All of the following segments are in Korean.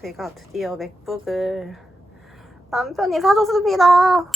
제가 드디어 맥북을 남편이 사줬습니다. 후!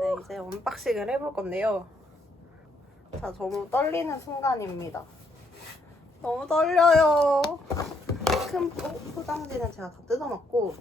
네, 이제 언박싱을 해볼 건데요. 자, 너무 떨리는 순간입니다. 너무 떨려요. 큰 포- 포장지는 제가 다 뜯어놨고,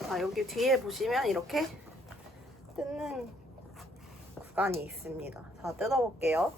자, 여기 뒤에 보시면 이렇게 뜯는 구간이 있습니다. 자, 뜯어볼게요.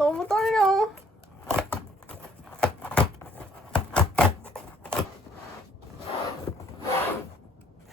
너무 떨려.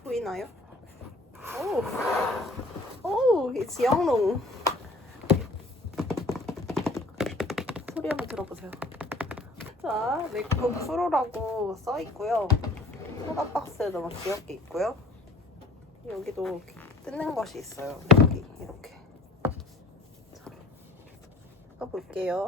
보이나요? 오, 오, it's 영롱. 소리 한번 들어보세요. 자, 맥북 프로라고 써 있고요. 소다 박스에도 막 귀엽게 있고요. 여기도 뜯는 것이 있어요. 여기 이렇게. 자, 뜯어볼게요.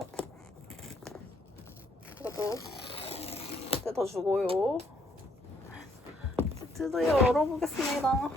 이것도 뜯어 주고요. 드디어 열어보겠습니다.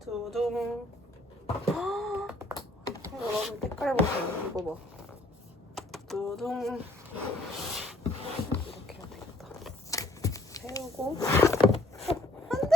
두둥. 헉, 여러분 색깔 보세요. 이거 봐. 두둥. 이렇게 해야 되겠다. 세우고. 어, 안 돼!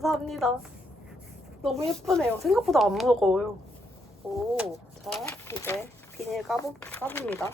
감사합니다. 너무 예쁘네요. 생각보다 안 무거워요. 오, 자, 이제 비닐 까보, 까봅니다.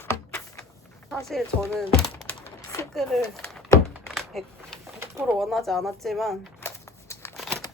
사실 저는 스크를 100, 100% 원하지 않았지만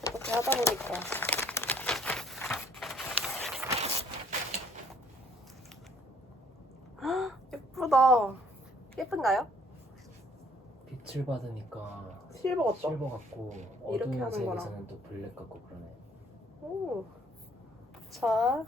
어떻게 하다 보니까 헉, 예쁘다. 예쁜가요? 빛을 받으니까 실버 같죠? 실버 같고 이렇게 어두운 하는 거랑. 색에서는 또 블랙 같고 그러네. 오. 자,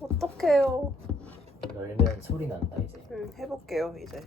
어떡해요. 열면 소리 난다 이제. 응, 해볼게요, 이제.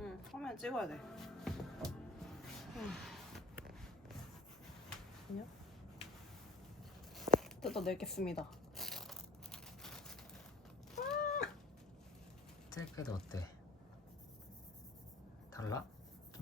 응, 화면 찍어야 돼. 응. 아니요? 뜯어내겠습니다. 셀패드 어때?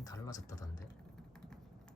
달라? 좀 달라졌다던데.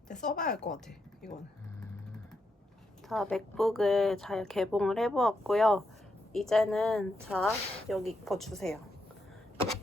이제 써봐야 할 것 같아, 이건. 음, 자, 맥북을 잘 개봉을 해보았고요. 이제는 자, 여기 거 주세요.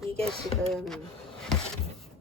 이게 지금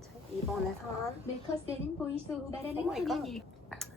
자, 이번에 산 메커스는 보이스 오바라는 오마이갓. 화면이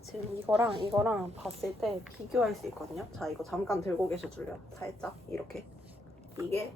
지금 이거랑 이거랑 봤을 때 비교할 수 있거든요. 자, 이거 잠깐 들고 계셔 줄래요? 살짝 이렇게. 이게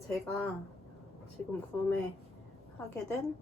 제가 지금 구매하게 된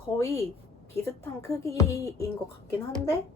거의 비슷한 크기인 것 같긴 한데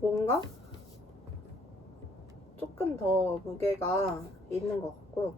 뭔가 조금 더 무게가 있는 것 같고요.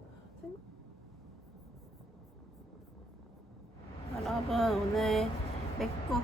여러분 오늘 맥북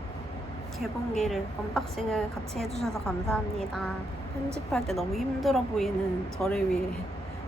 개봉기를 언박싱을 같이 해주셔서 감사합니다. 편집할 때 너무 힘들어 보이는 저를 위해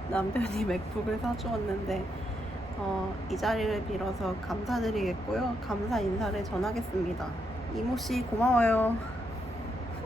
남편이 맥북을 사주었는데 어, 이 자리를 빌어서 감사드리겠고요. 감사 인사를 전하겠습니다. 이모 씨 고마워요.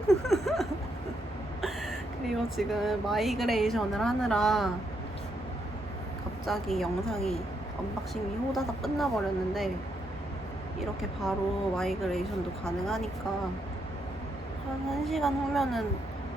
그리고 지금 마이그레이션을 하느라 갑자기 영상이 언박싱이 호다닥 끝나버렸는데 이렇게 바로 마이그레이션도 가능하니까 한 1시간 후면은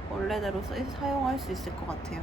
원래대로 쓰, 사용할 수 있을 것 같아요.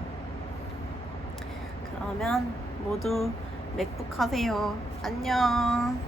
그러면 모두 맥북 하세요. 안녕.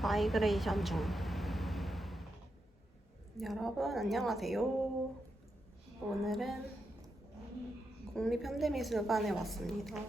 마이그레이션 중. 여러분 안녕하세요. 오늘은 국립현대미술관에 왔습니다.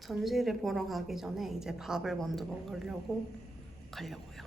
전시를 보러 가기 전에 이제 밥을 먼저 먹으려고 가려고요.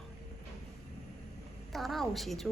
따라오시죠.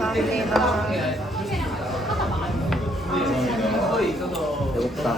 감사합니다. 배고프다.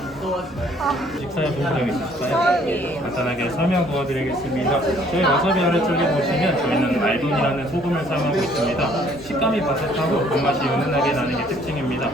식사에 도움이 있으실까요? 처음이에요. 간단하게 설명 도와드리겠습니다. 저희 와사비 아래쪽에 보시면 저희는 알돈이라는 소금을 사용하고 있습니다. 식감이 바삭하고 단맛이 은은하게 나는 게 특징입니다.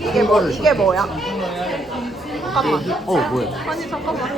이게 뭐 이게 뭐야? 잠깐만. 어 뭐야? 아니 잠깐만.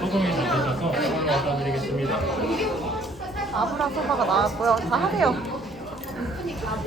소금이 잘 드셔서 설명 도와드리겠습니다. 아브라 소바가 나왔고요. 다 하세요.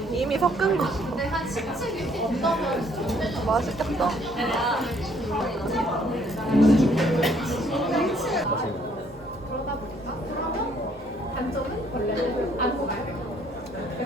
이미 섞은 거. 맛있겠다.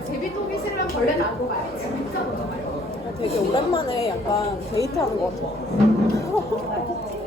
제비똥이 싫으면 벌레는 안고 가요. 진짜 먼저 가요. 되게 오랜만에 약간 데이트하는 것 같아.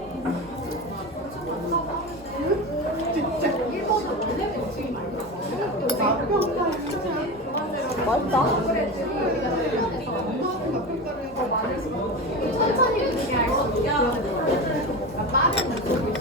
맛있다.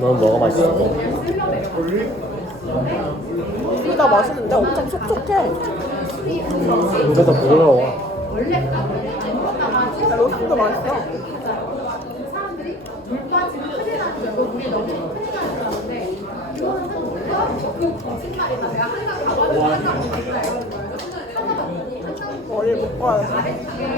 넌 뭐가 맛있어? 둘다 맛있는데 엄청 촉촉해. 이게 더 부드러워. 로스도 맛있어.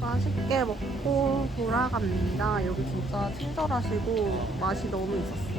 맛있게 먹고 돌아갑니다. 여기 진짜 친절하시고 맛이 너무 있었어.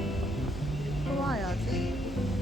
좋아야지.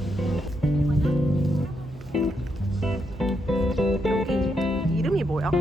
여기 이름이 뭐야?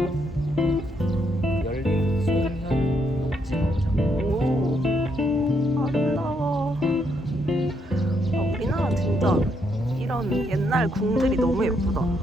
열린 소년 녹지 광장. 오, 아름다워. 아, 우리나라 진짜 이런 옛날 궁들이 너무 예쁘다. 어?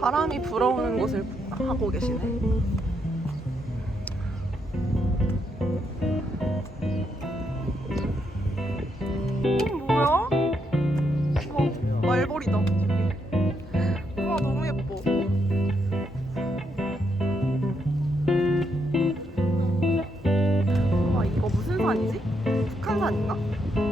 바람이 불어오는 곳을 하고 계시네. 어,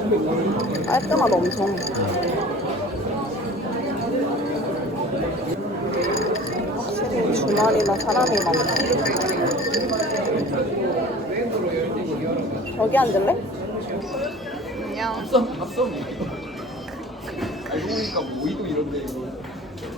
깔끔하다 엄청. 확실히 주말이라 사람이 많다. 여기 앉을래? 안녕. 알고 보니까 모이도 이런데 이거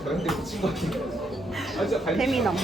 나한테 붙인 거 같은데. 아 진짜 달 페미남.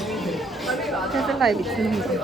테슬라에 미친 남자.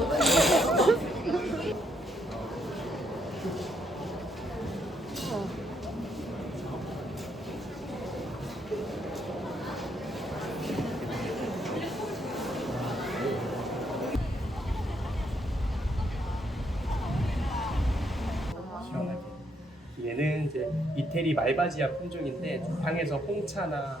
이태리 말바지아 품종인데 향에서 홍차나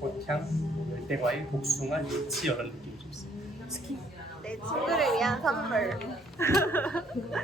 꽃향, 열대과일, 복숭아, 리치 이런 느낌이 좀 있어요. 내 친구를 위한 선물.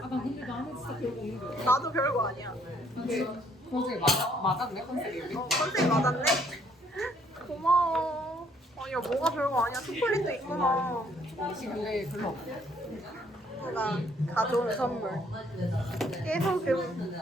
아, 나 근데 나는 진짜 별거 없는 거야. 나도 별거 아니야. 컨셉 맞, 맞았네, 컨셉이 우리. 어, 컨셉 맞았네. 고마워. 아니야, 뭐가 별거 아니야. 초콜릿도 있구나. 근데 별로 없어. 친구가 가져온 선물. 깨소금.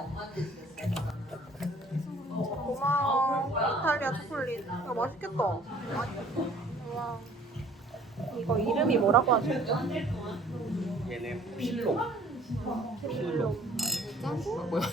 고마워. 이탈리아 초콜릿. 이거 맛있겠다. 맛있겠다. 우와. 이거 이름이 뭐라고 하죠? 얘는 필로. 필로. 짠? 아, 뭐야?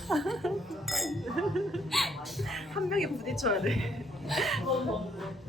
한 명이 부딪혀야 돼.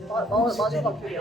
마, 마, 마주가 필이야.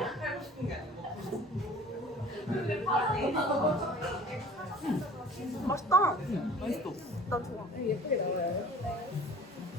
맛있다. 맛있어. 난 좋아. 예쁘게 나와요.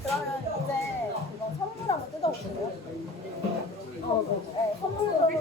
그러면 이제 그거 선물 한번 뜯어볼게요. 어, 네, 선물로 네,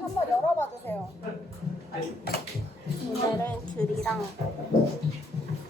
한번 열어봐 주세요. 오늘은 귤이랑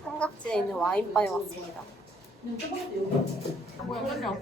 삼각지에 있는 와인바에 왔습니다. 뭐야, 떨려.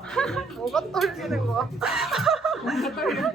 뭐가 떨리는 거야? 뭔가 떨려.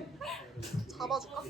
잡아줄까?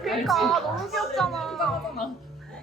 그러니까 너무 귀엽잖아.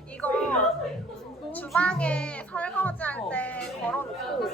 이거 주방에 설거지 할 때 걸어놓고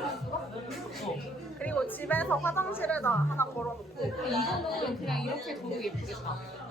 그리고 집에서 화장실에다 하나 걸어놓고 이거는 그냥 이렇게 둬도 예쁘겠다.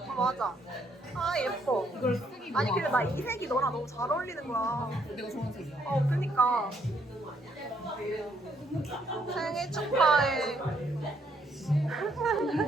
어, 맞아. 아 예뻐. 이걸 쓰기 아니 근데 나 이 색이 너랑 너무 잘 어울리는 거야. 내가 좋아하는 색이야. 어, 그니까. 생일 축하해.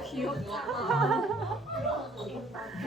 귀엽다.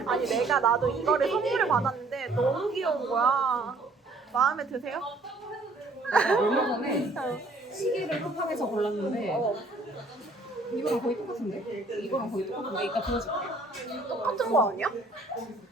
아니, 내가 나도 이거를 선물을 받았는데 너무 귀여운 거야. 마음에 드세요? 얼마 전에 시계를 쿠팡에서 골랐는데 어, 이거랑 거의 똑같은데? 이거랑 거의 똑같은데? 이따 보여줄게. 똑같은 거 아니야?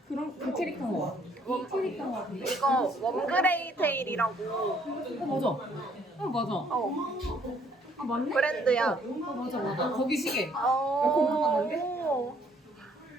그럼 그 캐릭터인 거 같아. 이 캐릭터인 거 같은데? 이거 웜그레이 테일이라고. 어, 맞아. 어, 맞아. 어, 아? 브랜드야. 어, 맞아, 맞아. 거기 시계. 어, 고마워.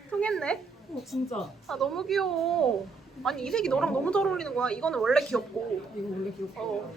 통했네? 어, 진짜. 아, 너무 귀여워. 아니, 이 색이 너랑 너무 잘 어울리는 거야. 이거는 원래 귀엽고. 이거 원래 귀엽다. 어.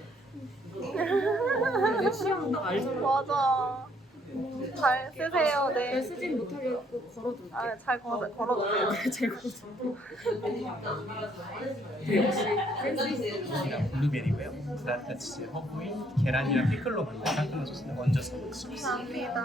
내 취향 딱 알잖아. 맞아. 잘 쓰세요. 잘 네. 쓰진 못하겠고 걸어둘게. 아, 잘 걸어, 걸어주세요. 있어. 블루베리고요. 그다음 같이 허브인 계란이랑 피클로 만든 상큼한 소스를 얹어서 먹습니다. 감사합니다.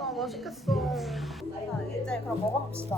와, 맛있겠어. 자, 이제 그럼 먹어봅시다.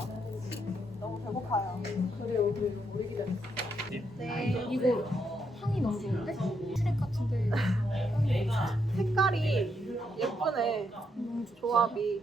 너무 배고파요. 그래요, 그래요. 우리 기다. 네. 이거 향이 너무 좋은데? 트랙 같은데. 색깔이 예쁘네. 조합이.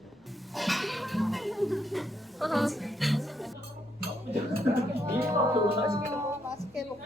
아, 맛있게 먹자.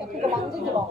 야, 그거 만지지 마.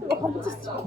그거 만지지 마.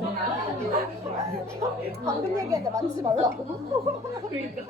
방금 얘기했는데 만지지 말라고. 그러니까.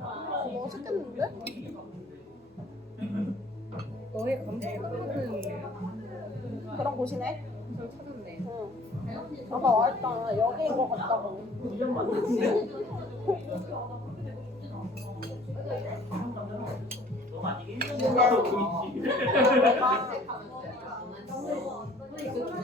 어, 맛있겠는데? 너의 감성은 그런 곳이네. 응. 아까 와있잖아. 여기인 것 같다고.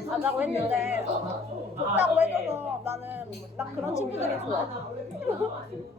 가자고 했는데 좋다고 해줘서 나는 난 그런 친구들이 좋아.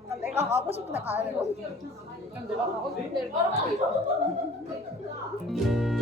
난 내가 가고 싶은데 가야 되거든. 난 내가 가고 싶은 데를 떨어뜨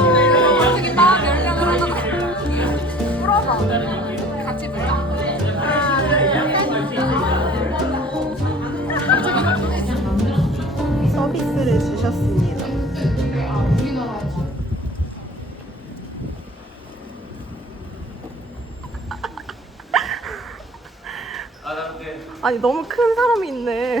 아니 너무 큰 사람이 있네.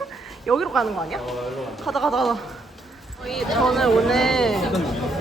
여기로 가는 거 아니야? 가자 가자 가자. 저희 저는 오늘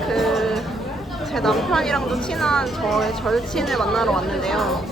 그 제 남편이랑도 친한 저의 절친을 만나러 왔는데요.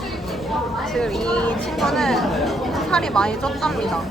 지금 이 친구는 살이 많이 쪘답니다.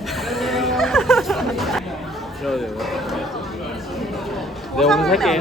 내가 오늘 살게.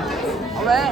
어, 왜?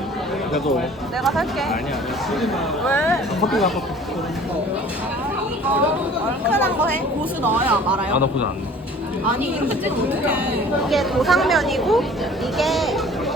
내가 살게. 아니야. 왜? 커피 가 커피. 얼큰한 거 해. 고수 넣어요, 말아요? 나 보지 않네. 아니 이렇게 찍으면 어떡해. 이게 도상면이고 이게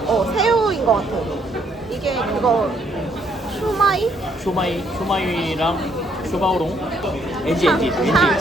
어 새우인 것 같아. 이게 그거 슈마이? 쇼마이 쇼마이랑 쇼바오롱? 엔지 엔지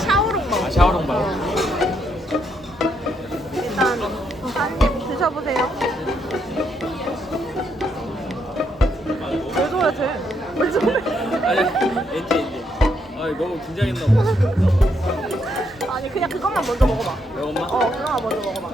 샤오롱 먹어. 아 샤오롱 바 일단 한입 드셔보세요. 왜 저래 쟤? 왜 저래? 아니 엔지 엔지 아 너무 긴장했나 봐 아니 그냥 그것만 먼저 먹어봐. 왜 엄마? 어 그거만 먼저 먹어봐.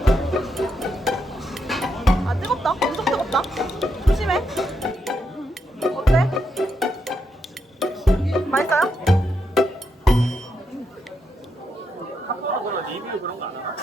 아 뜨겁다. 엄청 뜨겁다. 조심해. 어때? 맛있어요? 그런 리뷰 그런 거 안 하나?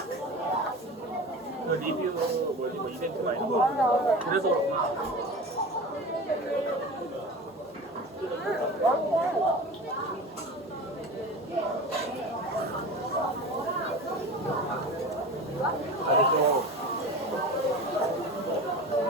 그 리뷰 뭐지 뭐 이벤트가 이런 거 그래서 그런가?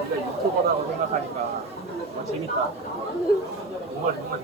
우리가 유튜버라고 생각하니까 어, 재밌다. 정말 재밌다.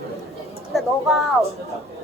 근데 너가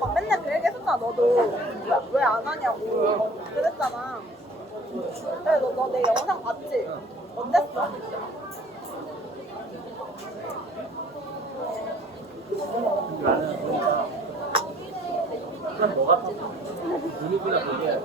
막 맨날 그 얘기 했었잖아 너도 왜 안 하냐고 그랬잖아 근데 너 내 영상 봤지? 어땠어? 나는 그러 뭐 같아? 눈이 그냥 보게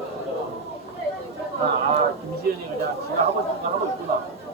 아, 아 김지현이 그냥 지가 하고 싶은 거 하고 있구나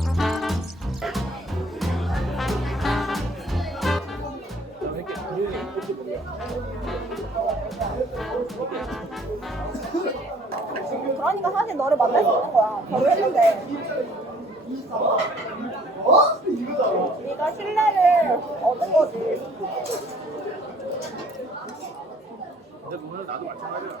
오늘 나도 마찬가지야.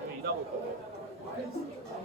지금 일하고 있거든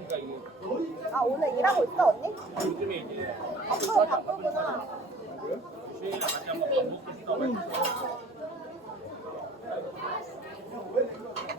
그러니까 이게 아 오늘 일하고 있어 언니? 요즘에 이제 바쁘, 바쁘구나. 주인이랑 같이 한번 밥 먹고 싶다고 했어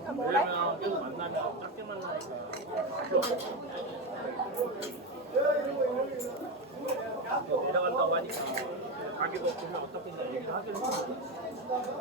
아, 뭐래? 왜냐면 계속 만나면 작게 만나니까. 내려간다고 하니까 가게도 보면 어떻겠냐 얘기를 했는데.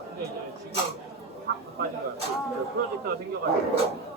근데 이제 지금 확 빠진 거야 그 프로젝트가 생겨가지고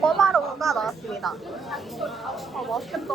꼬바로우가 나왔습니다. 아 맛있겠다.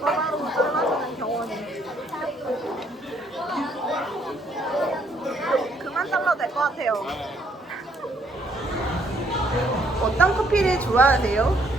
꼬바로우 잘라주는 경원이 그만 잘라도 될 것 같아요. 어떤 커피를 좋아하세요?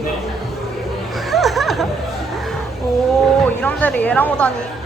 오 이런 데를 얘랑 오다니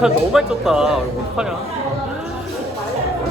살 너무 많이 쪘다 이거 어떡하냐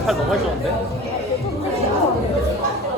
살 너무 많이 쪘는데?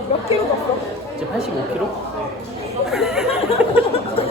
몇 킬로 줬어? 이제 85kg?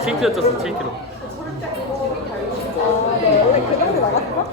7kg 쪘어 7kg 원래 그 정도 나갔어?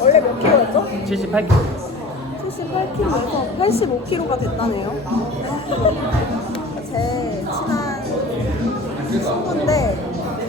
원래 몇 킬로였죠? 78kg 78kg에서 85kg가 됐다네요. 제 친한 친구인데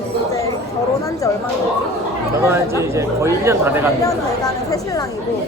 이제 결혼한 지 얼마 안 됐지? 결혼한 지 이제 거의 1년 다 돼가는데 1년 돼가는 새 신랑이고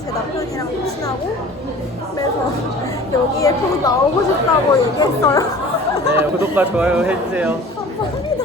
제 남편이랑 친하고 그래서 여기에 꼭 나오고 싶다고 얘기했어요. 네, 구독과 좋아요 해주세요 감사합니다.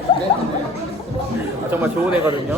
아, 정말 좋은 애거든요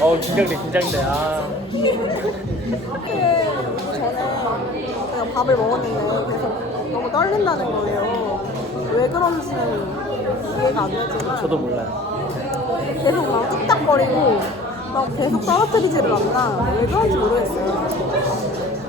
어우 긴장돼 긴장돼 아 이렇게 저는 그냥 밥을 먹었는데 계속 너무 떨린다는 거예요. 왜 그런지는 이해가 안 되지만 저도 몰라요 계속 막 뚝딱거리고 막 계속 떨어뜨리지를 않나 왜 그런지 모르겠어요.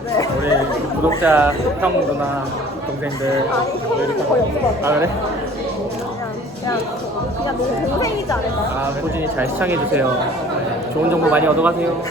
네. 우리 구독자 형 누나 동생들 아니 왜 형은 거의 없어 요아 그래? 그냥 그냥 그냥 내 동생이지 않을까요? 아 꾸준히 잘 시청해 주세요 네, 좋은 정보 많이 얻어가세요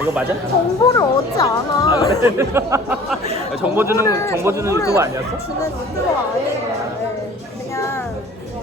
이거 맞아? 정보를 얻지 않아. 아 그래? 정보 주는 정보 주는 정보를 유튜버 아니었어? 주는 유튜버 아니에요.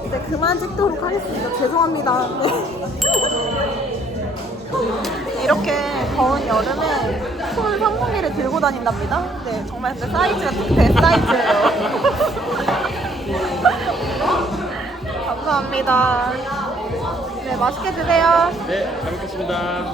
이제 그만 찍도록 하겠습니다. 죄송합니다. 네. 이렇게 더운 여름에 손 선풍기를 들고 다닌답니다. 네, 정말 근데 사이즈가 대 사이즈예요. 감사합니다. 네, 맛있게 드세요. 네, 잘 먹겠습니다.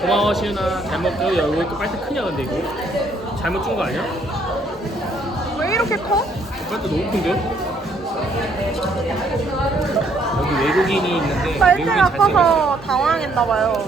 고마워, 시윤아. 잘? 야, 왜 이렇게 빨대 크냐, 근데 이거? 잘못 준 거 아니야? 왜 이렇게 이렇게 커? 빨대 너무 큰데? 여기 외국인이 있는데 빨대 외국인 아파서 당황했나봐요.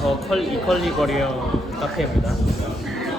저 컬, 이컬리 거리형 카페입니다.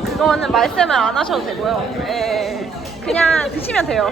그거는 말씀을 안 하셔도 되고요. 예. 그냥 드시면 돼요.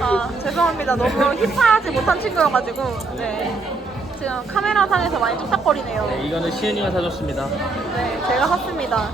아, 죄송합니다. 너무 힙하지 못한 친구여가지고. 네. 지금 카메라 상에서 많이 툭탁거리네요. 네, 이거는 시은이가 사줬습니다. 네, 제가 샀습니다.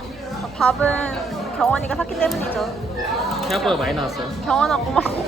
밥은 경원이가 샀기 때문이죠. 생각보다 많이 나왔어요. 경원아 고마워.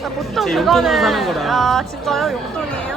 자, 보통 제 그거는 용돈으로 사는 거라. 아 진짜요? 용돈이에요?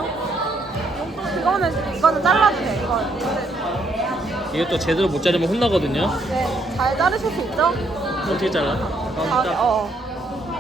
용돈 그거는 이거는 잘라도 돼. 이거 이거는 이것도 제대로 못 자르면 혼나거든요. 네, 잘 자르실 수 있죠? 어떻게 잘라? 아, 어.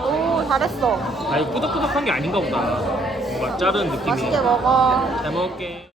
오 잘했어. 아 이거 꾸덕꾸덕한 게 아닌가 보다. 뭔가 자르는 느낌이. 맛있게 먹어. 잘 먹을게.